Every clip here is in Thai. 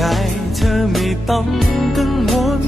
เธอไม่ต้องกังวล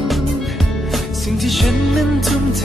สิ่งที่ฉันนั้นทุ่มเท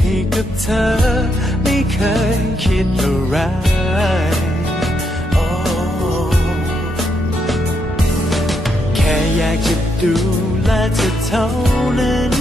ให้กับเธอ ไม่เคยคิดอะไรแค่อยากจะดูแลเธอเท่านั้น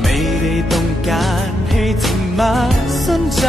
ไม่ได้ต้องการให้เธอมาสนใจ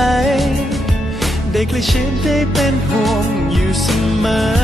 ได้ใกล้ชิดได้เป็นห่วงอยู่เสมอ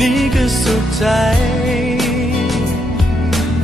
นี้ก็สุขใจ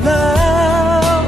แล้ว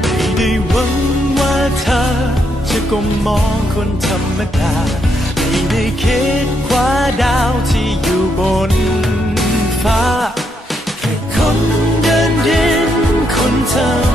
ไม่ได้หวังว่าเธอจะก้มมองคนธรรมดาไม่ได้คิดคว้าดาวที่อยู่บนฟ้าแค่คนเดินดินคนเธร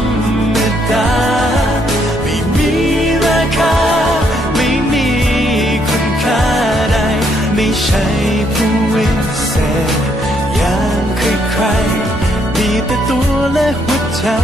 หัวใจ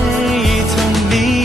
เท่านี้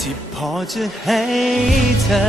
ที่พอจะให้เธอ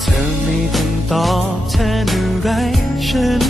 เธอไม่ต้องตอบแทนอะไรฉัน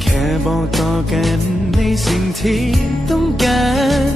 แค่บอกต่อกันในสิ่งที่ต้องการ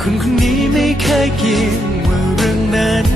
คนคนนี้ไม่เคยคิดว่าเรื่องนั้น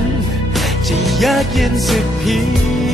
จะยากเย็นสักเพียง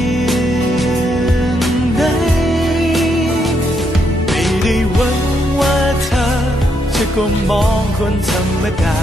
ก็มมองคนธรรมดา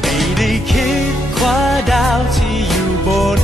ไม่ได้คิดคว้าดาวที่อยู่บน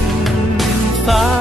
ฟ้า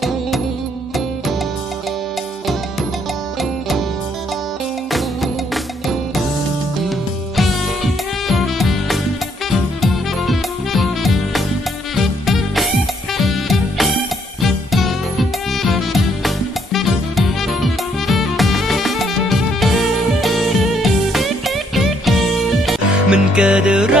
เกิดอะไร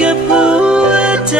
กับหัวใจ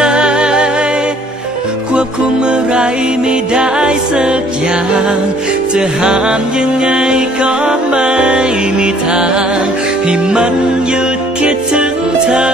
ควบคุมอะไรไม่ได้สักอย่าง จะห้ามยังไงก็ไม่มีทาง ให้มันหยุดคิดถึงเธอ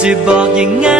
จะบอกยังไง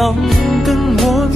ต้องกังวล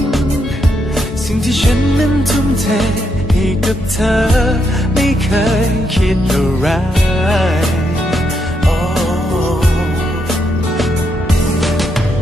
สิ่งที่ฉันนั้นทุ่มเทให้กับเธอ ไม่เคยคิดอะไร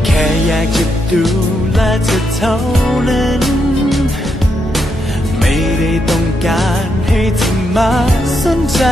แค่อยากจะดูแลเธอเท่านั้น ไม่ได้ต้องการให้เธอมาสนใจ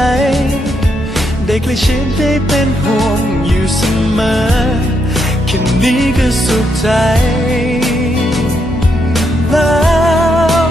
ได้ใกล้ชิดได้เป็นห่วงอยู่เสมอ แค่นี้ก็สุขใจแล้ว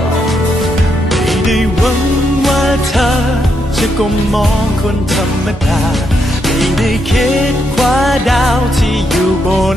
ไม่ได้หวังว่าเธอจะก้มมองคนธรรมดาไม่ได้คิดคว้าดาวที่อยู่บน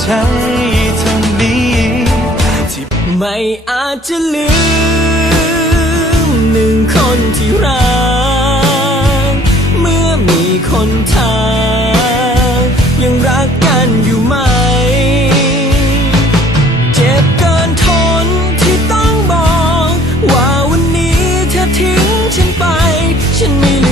ใจเท่านี้ ที่ไม่อาจจะลืมหนึ่งคนที่รัก เมื่อมีคนท